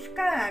নমস্কার।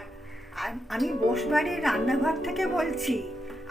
আমি বসবাড়ির রান্নাঘর থেকে বলছি,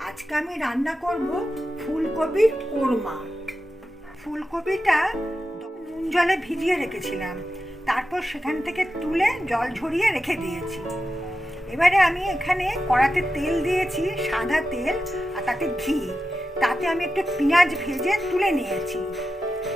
আজকে আমি রান্না করব ফুলকপির কোরমা। ফুলকপিটা নুন জলে ভিজিয়ে রেখেছিলাম, তারপর সেখান থেকে তুলে জল ঝরিয়ে রেখে দিয়েছি। এবারে আমি এখানে কড়াতে তেল দিয়েছি, সাদা তেল আর তাতে ঘি। তাতে আমি একটু পেঁয়াজ ভেজে তুলে নিয়েছি।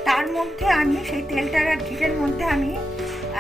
তার মধ্যে আমি সেই তেলটার আর ঘিটার মধ্যে আমি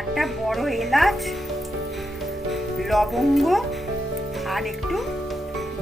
একটা বড় এলাচ লবঙ্গ আর একটু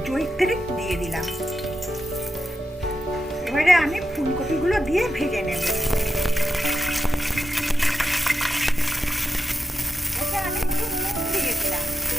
জৈত্রিক দিয়ে দিলাম। এবারে আমি ফুলকপিগুলো দিয়ে ভেজে নেব। আমি একটু নুন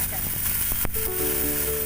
বাটা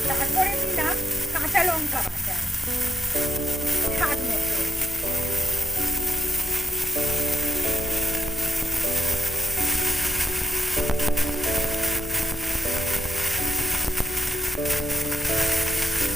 তারপরে দিলাম কাঁচা লঙ্কা বাটা স্বাদ মতো।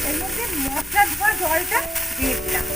এর মধ্যে মশলা ধোয়া জলটা দিয়ে দিলাম।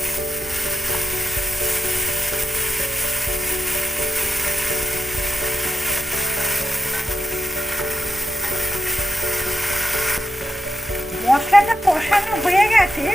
কষানো হয়ে গেছে,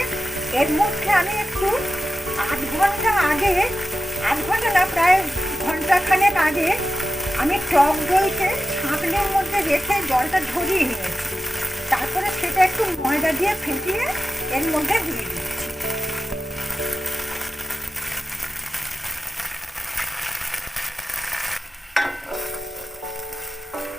এর মধ্যে আমি একটু আধ ঘণ্টা আগে, আধ ঘণ্টা না, প্রায় ঘন্টাখানেক আগে আমি টক দইকে ছাঁকলের মধ্যে রেখে জলটা ঝরিয়ে নিয়েছি। তারপরে সেটা একটু ময়দা দিয়ে ফেটিয়ে এর মধ্যে দিয়ে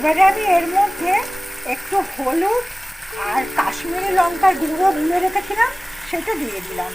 এবারে আমি এর মধ্যে একটু হলুদ আর কাশ্মীরি লঙ্কার গুঁড়ো গুলে রেখেছিলাম, সেটা দিয়ে দিলাম।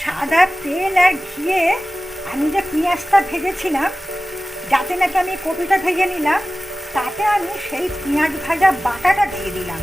সাদা তেল আর ঘিয়ে আমি যে পেঁয়াজটা ভেজেছিলাম, যাতে নাকি আমি কপিটা ভেজে নিলাম, তাতে আমি সেই পেঁয়াজ ভাজা বাটাটা দিয়ে দিলাম।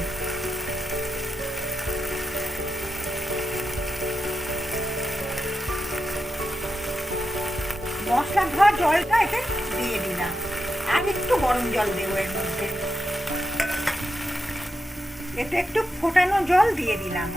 মশলা ধোয়া জলটা এতে দিয়ে দিলাম। আর একটু গরম জল দেবো এর মধ্যে। এতে একটু ফোটানো জল দিয়ে দিলাম।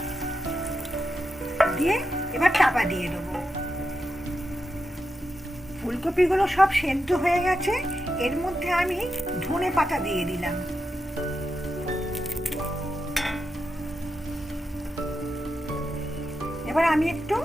দিয়ে এবার চাপা দিয়ে দেবো। ফুলকপিগুলো সব সেদ্ধ হয়ে গেছে। এর মধ্যে আমি ধনে পাতা দিয়ে দিলাম। এবার আমি একটু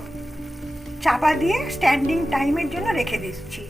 চাপা দিয়ে স্ট্যান্ডিং টাইমের জন্য রেখে দিচ্ছি।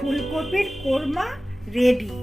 ফুলকপির কোরমা রেডি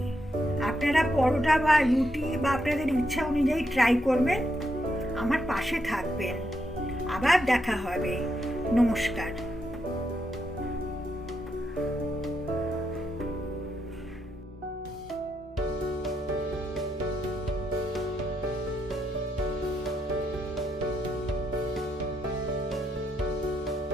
আপনারা পরোটা বা রুটি বা আপনাদের ইচ্ছা অনুযায়ী ট্রাই করবেন। আমার পাশে থাকবেন। আবার দেখা হবে। নমস্কার।